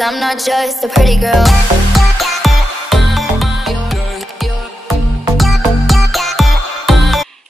Cause I'm not just a pretty girl.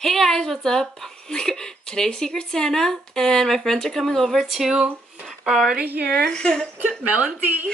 Hey guys, what's up? Today's Secret Santa, and my friends are coming over too. Already here. Melody. and D.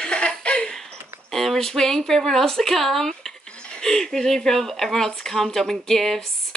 And we're just waiting for everyone else to come. we're just waiting for everyone else to come to open gifts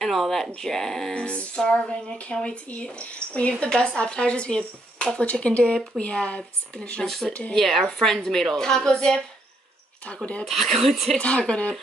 and all that jazz. I'm starving. I can't wait to eat. We have the best appetizers. We have buffalo chicken dip. We have spinach chocolate dip. Yeah, our friends made all Taco dip. Taco dip. Taco dip. Taco dip.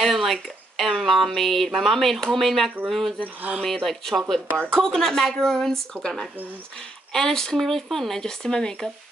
And then like, and my mom made, my mom made homemade macaroons and homemade like chocolate bar. Coconut macaroons. coconut macaroons. And it's just gonna be really fun. I just did my makeup.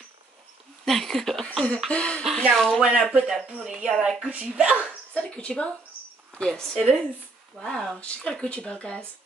Now when I put that booty, yeah, that Gucci belt. Is that a Gucci belt? yes. It is. Wow, she's got a Gucci belt, guys.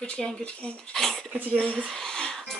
Gucci gang, Gucci gang, Gucci gang, Gucci gang.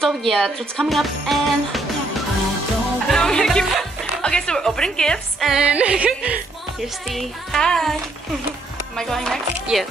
So yeah, that's what's coming up and Okay, so we're opening gifts and here's the Hi. Am I going next? yeah.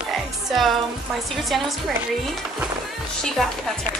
Okay, so my Secret Santa was Prairie. She got that's her.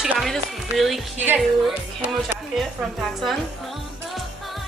she got me this really cute camo jacket from PacSun.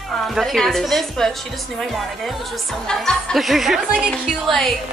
Um, How I cute didn't ask for is. this, but she just knew I wanted it, which was so nice. That was like a cute, like,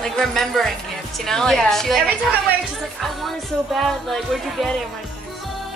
like remembering gift, you know? Like, Yeah. she like Every time I wear it, she's like, I want it so bad. Like, where'd you get it? I'm like,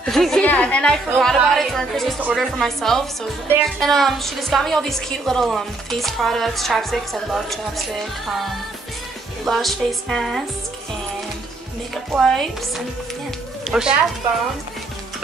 yeah, and I forgot about it during Christmas to order it for myself. So there, and um, she just got me all these cute little um face products, chapsticks. I love chapstick. Um, Lush face mask and makeup wipes and yeah. Oh, sh- Bath bomb.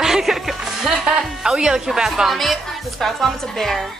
oh yeah, the cute bath Got bomb. me this bath bomb. It's a bear.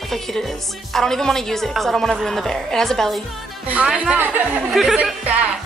Look how cute it is. I don't even want to use it because I don't want to ruin the bear. It has a belly. I'm not. it's like that.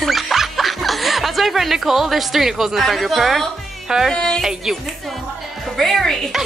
That's my friend Nicole. There's three Nicoles in the friend group. Her, her, and you. Prairie.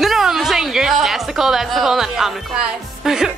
No, no, I'm saying you're. That's Nicole. That's Nicole. and I'm Nicole. Okay.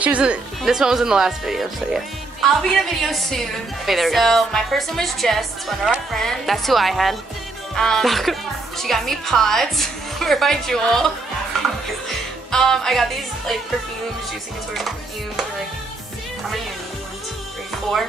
she was. In, this one was in the last video, so yeah. I'll be in a video soon. Okay, there we so go. my person was Jess, it's one of our friends. That's who I had. Um, she got me pods for my JUUL. Um, I got these like perfumes, juicy couture perfume for like how many are? One, two, three, four.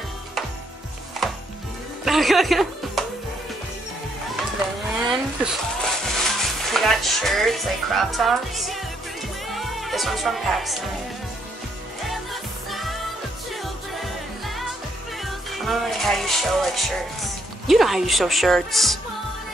Then we got shirts, like crop tops. This one's from PacSun. I don't know like how you show like shirts. you know how you show shirts.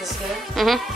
Is this good? Mhm.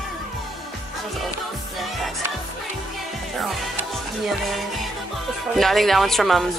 Yeah, there. No, I think that one's from um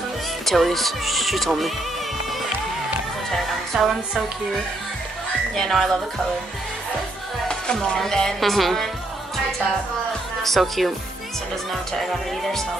Tilly's. She told me. Tag on this That one's so cute. Yeah, no, I love the color. Come on. And then this Mhm. one, tree top. So cute. This one does not tag on it either, so.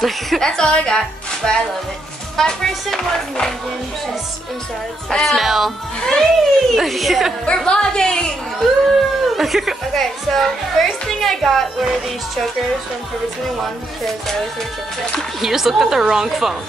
That's all I got, but I love it. My person was Megan. She's inside. I smell. Hey! We're vlogging! Okay, so first thing I got were these chokers from Forever 21 because I always wear chokers. You just looked at the wrong phone.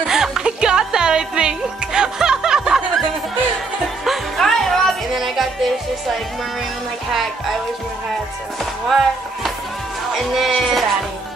I got that, I think. Alright, Robbie. And then I got this just like maroon like hat. I always wear hats, so I don't know why. And then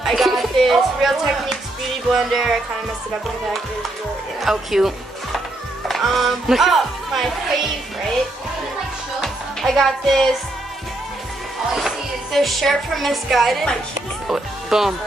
I got this Real Techniques Beauty Blender. I kind of messed it up in the package, but yeah. Oh, cute. Um, oh, my favorite. I got this. This shirt from Missguided. Oh, boom.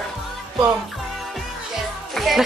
Boom. Okay.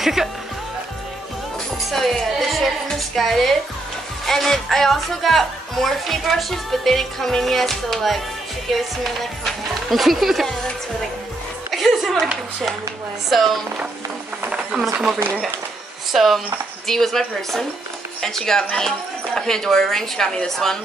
So yeah, this shirt from Missguided. And then I also got Morphe brushes, but they didn't come in yet, so like, she gave it to me and like, yeah, that's really good. I guess I might be. So, I'm gonna come over here. so D was my person, and she got me a Pandora ring. She got me this one.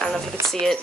I don't know if you could see it.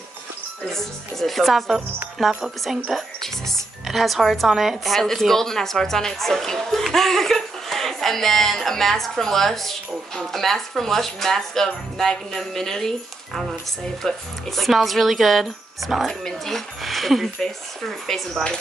Is, is it It's not focusing? fo- not focusing, but Jesus, it has hearts on it. It's It has, so it's cute. golden, has hearts on it. It's so cute. and then a mask from Lush. A mask from Lush. Mask of magnanimity. I don't know how to say it, but it's like Smells really good. Smell it. like minty. For your face, for your face and body.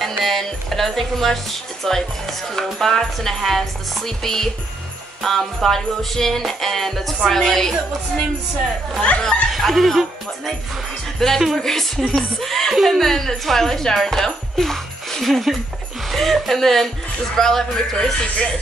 And then another thing from Lush, it's like this cute little box, and it has the Sleepy um, body lotion and the Twilight. what's the name of the set? I don't know. I don't know. What, the night before Christmas. The night before Christmas. and then the Twilight shower gel. and then this bralette from Victoria's Secret.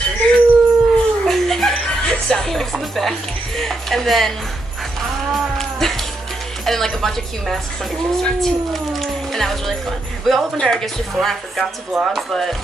Sound effects in the back. And then, and then like a bunch of cute masks on your chest. And that was really fun. We all opened our gifts before and I forgot to vlog, but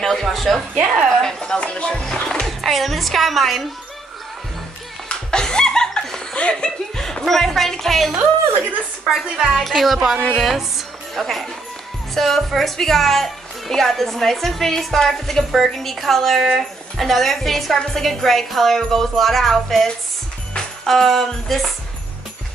Mel, do you want to show? Yeah. Okay, Mel's gonna show. All right, let me describe mine. For my friend Kayla, Ooh, look at this sparkly bag. Kayla bought her this. Okay. So first we got we got this nice infinity scarf. It's like a burgundy color. Another infinity scarf is like a gray color. Will go with a lot of outfits. Um, this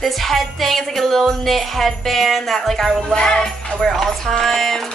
this head thing It's like a little knit headband that like I would love. I wear it all the time.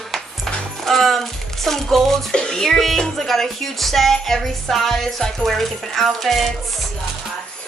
Um, some gold earrings. I got a huge set, every size, so I can wear with different outfits.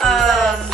Um,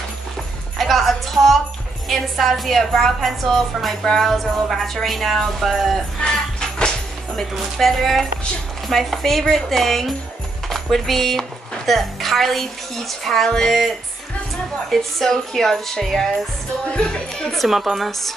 I got a top Anastasia brow pencil for my brows. They're a little ratchet right now, but it'll make them look better. My favorite thing would be the Kylie Peach palette. It's so cute. I'll just show you guys. Let's zoom up on this.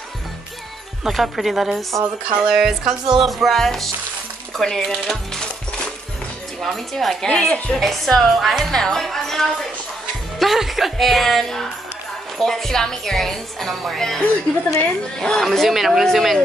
Look how pretty that is. All the colors. Comes with a little brush. Courtney, you're gonna go? Do you want me to? I guess. Yeah, yeah, sure. Okay, so I have Mel, and well, she got me earrings, and I'm wearing them. You put them in? Yeah, I'm gonna zoom in, I'm gonna zoom in.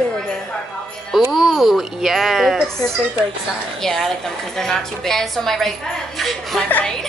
Ooh, yes. perfect like size. Yeah, I like them because they're not too big. And so my right, my right,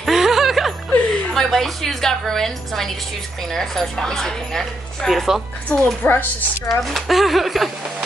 my white shoes got ruined, so I need a shoes cleaner. So she got me shoe cleaner, Beautiful. It's a little brush to scrub.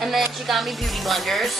and then she got me beauty blenders.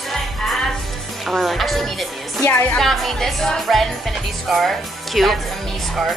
Oh, I like I actually needed these. Yeah, She yeah. got me this red infinity scarf. Cute. That's a me scarf.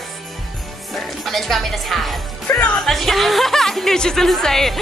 And then she got me this hat. I knew she was gonna say it.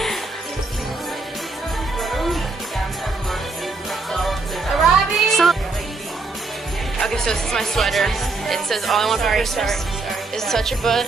So, okay, so this is my sweater. It says all I want for Christmas is touch your butt,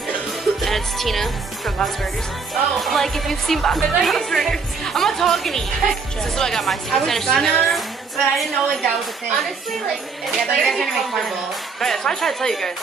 and it's Tina from Bob's Burgers. Oh, like if you've seen Bob's Burgers. I'm not talking to you. So this is what I got my secret Santa shoes. but I didn't know like that was a thing. Honestly, like, yeah, but you guys are gonna make fun of. Right, that's why I try to tell you guys.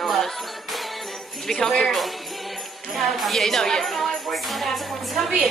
No, listen. to be comfortable. Yeah, no, yeah.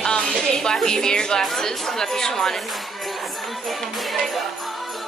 Um, black aviator glasses. 'cause That's what she wanted.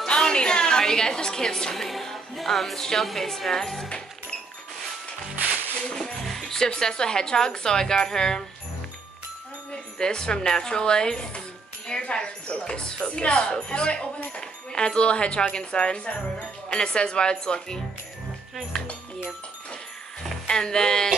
I don't need them. Alright, you guys just can't see. Um, this gel face mask. She's obsessed with hedgehogs, so I got her this from Natural Life. Focus, focus, focus. And it's a little hedgehog inside. And it says why it's lucky. Yeah. And then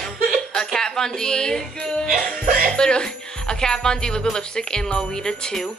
a Kat Von D, literally, a Kat Von D liquid lipstick in Lolita 2.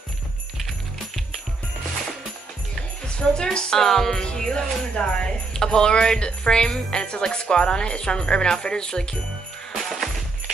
This filter's so Um, cute. I'm gonna die. A Polaroid frame, and it says like squat on it. It's from Urban Outfitters. It's really cute.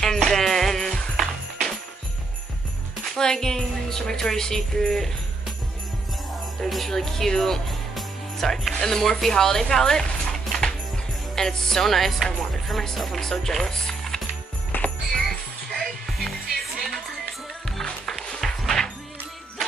And then leggings from Victoria's Secret. They're just really cute. Sorry. And the Morphe holiday palette. And it's so nice. I want it for myself. I'm so jealous.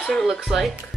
What it looks like.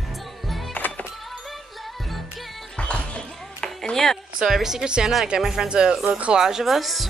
And yeah, so every Secret Santa, I get my friends a little collage of us.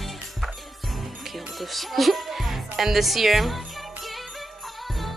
And this year,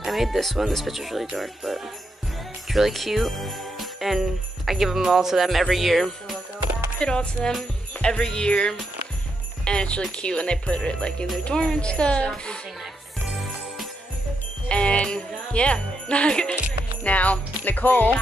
I made this one. This picture's really dark, but it's really cute. And I give them all to them every year. Give it all to them every year. And it's really cute, and they put it like in their dorm and stuff. And yeah. now, Nicole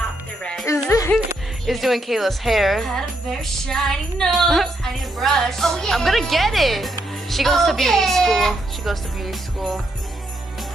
is, is doing Kayla's hair. I Had a very shiny nose. I need a brush. Oh yeah. I'm gonna get it. She goes to beauty school. She goes to beauty school.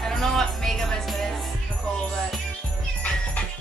I don't know what makeup is this, Nicole, but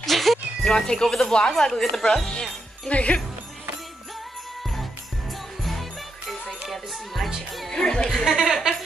You wanna take over the vlog? Like, look at the brush? Yeah. Like, yeah, this is my channel.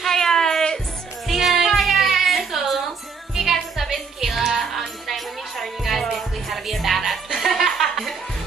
Hi guys. Hey guys. Hi guys. Nicole. Hey guys, what's up? It's Kayla. Um, today I'm going to be showing you guys basically how to be a badass.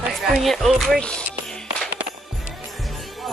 Let's bring it over here.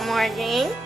Morning.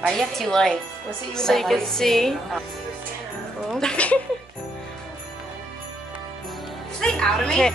Why do you have two lights? So you can see. Is they out of me? Okay.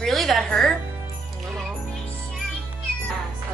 Really? That hurt?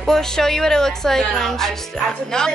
We'll show you what it looks like when I, she's. I took no.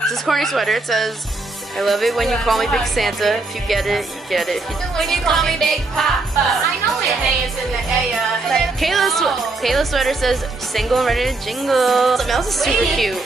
This is Corny sweater. It says, "I love it when you call me Big Santa. If you get it, you get it. When you call me Big Papa. I know it. Hey, it's in the A. Uh, Kayla's, sw- Kayla's sweater says single and ready to jingle. Smells is super cute.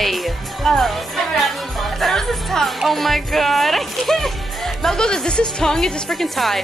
It's even. tie. I thought it was his tongue. Oh my god, I can't. Mel goes, is this his tongue? It's his freaking tie.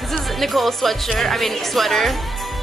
This is Nicole's sweatshirt. I mean, sweater.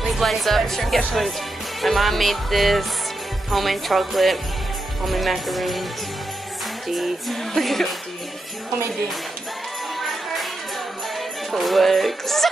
It lights up. Yes, please. My mom made this homemade chocolate, homemade macaroons. D. Homemade D. Flex.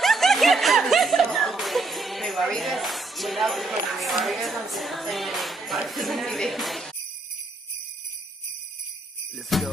Wait, why were you guys without recording me? Why were you guys on So,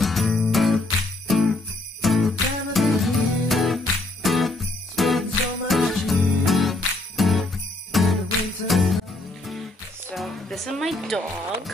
this is my dog.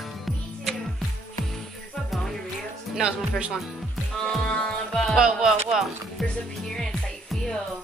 No, it's my first one. Uh, but Whoa, whoa, whoa. first appearance, how you feel?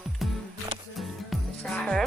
This is her.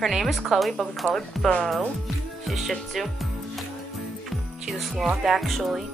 Her name is Chloe, but we call her Bo. She's Shih Tzu. She's a sloth, actually.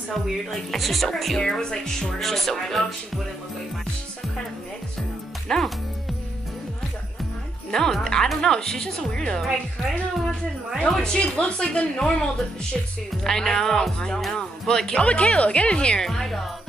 You know so weird? Like, even she's if so her cute. hair was like shorter, She's like so my good. dog, she wouldn't look like mine. She's some kind of mix or no? No, My dog, not mine. no, I don't know. She's just a weirdo. I kind of wanted mine. No, but she looks like the normal d- Shih Tzus. Like, I know, I don't. know. But like, oh, Michaela, get in here. My dog.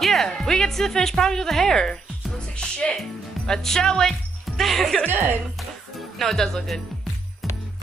Yeah, we get to the finished product with the hair. looks like shit. Let's show it. It's good. No, it does look good.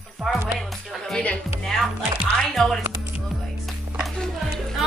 From far away, it looks good. But like, now, like I know what it's supposed to look like.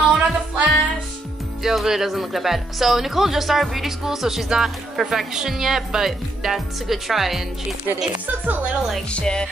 No, not the flash. It really doesn't look that bad. So Nicole just started beauty school, so she's not perfection yet, but that's a good try, and she did It it. just looks a little like shit.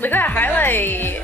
Look at that highlight.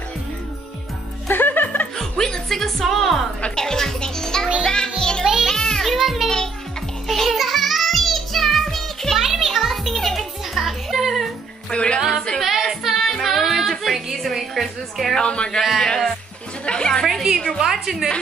Wait, let's sing a song. Okay. Wait, what are you gonna say? Remember when we went to Frankie's and we Christmas Carol? Oh my god, yes. Frankie, if you're watching this,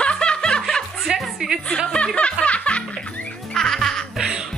text me and tell me.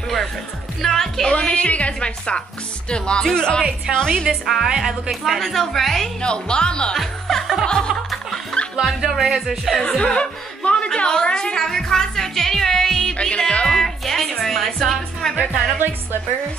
we weren't friends. Not kidding. Oh, let me show you guys my socks. They're llama Dude, socks. okay, tell me this eye. I look like Lana Fetty. Del Rey? No, llama. Lana Del Rey has a. Has a Lana Del Well, Rey. she's having a concert January. Are Be you gonna there. go? Yes, Anyway, it's my so socks my They're birthday. kind of like slippers.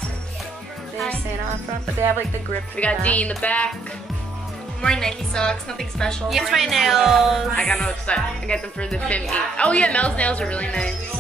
They have Santa on front, but they have like the grip. We got D in the back. I'm wearing Nike socks, nothing special. Here's my nails. I got no stuff. I got them for the 50. Oh yeah, Mel's nails are really nice.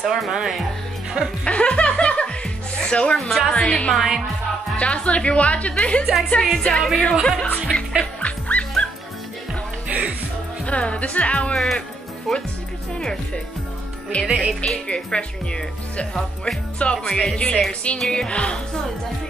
So are mine. So are mine. Jocelyn did mine. Jocelyn, if you're watching this, Text me and tell me you're watching this. Uh, this is our fourth Secret Santa or fifth? Yeah, the eighth, eighth grade, freshman year, sophomore, sophomore year, It's junior year, six. senior year.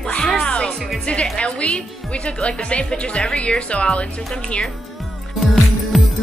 Wow. So they- and we we took like the same pictures every year, so I'll insert them here. Underneath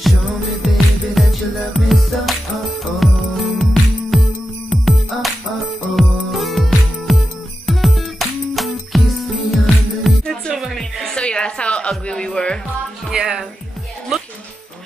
show me, baby, that you love me so. Oh, oh. Oh, oh, oh. Kiss me underneath. That's so funny. So yeah, that's how ugly we were. Yeah. Look.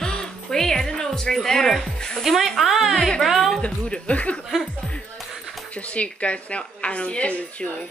Wait, I didn't know it was right there. Look at my eye, bro. Just so you guys know, I don't do the JUUL.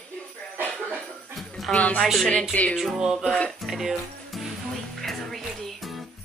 Um, I shouldn't do the JUUL, but I do.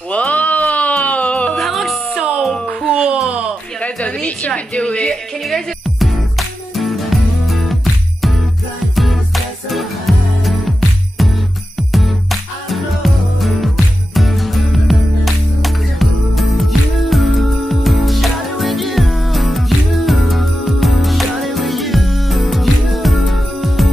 Whoa! Oh, That looks so cool. Yeah, That doesn't you try. can do it. Can you guys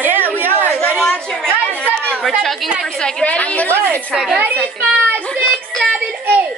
Yeah, we are. Ready? Guys, seven. We're chugging for seconds. I'm Ready? listening to What? track. Ready? Five, six, seven, eight.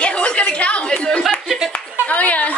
Yeah, who's gonna count? Is the question. Oh yeah.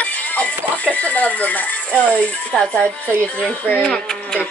Oh fuck, I should not have done that. Oh, it's outside, so you have to drink for mm.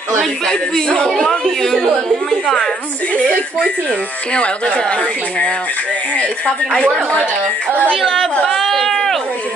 Oh my baby, I love you. Oh my god. It's like 14. You know what? I'll just take my hair out. Alright, it's probably gonna I be want more more though. We love Bo!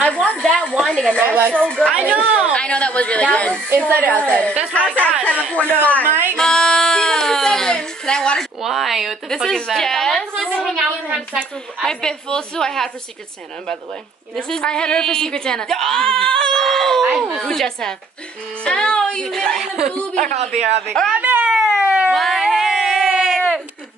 I want that wine again. That's so good. I know. I know that was really That good. was inside or outside? That's what I got. Seven point five. Mom. Can I water? Why? What the This fuck is is that? Someone's supposed to hang out with her and have sex with My Bitful, this is what I had for Secret Santa, by the way. This is I had her for Secret Santa. Oh! Who just have? Ow, you hit me in the boobie. Robbie, Robbie. Robbie!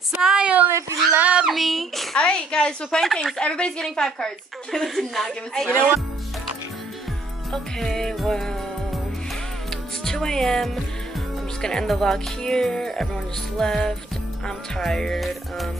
Smile if you love me. Alright, guys, we're playing things. Everybody's getting five cards. Kayla did not give us You know what? Okay, well, it's 2 a.m. I'm just gonna end the vlog here. Everyone just left. I'm tired. Um,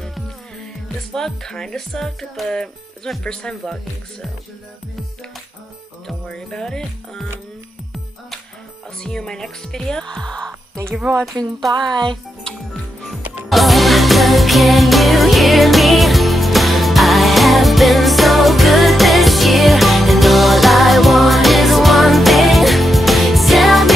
this vlog kind of sucked, but it's my first time vlogging, so don't worry about it. Um, I'll see you in my next video. Thank you for watching. Bye.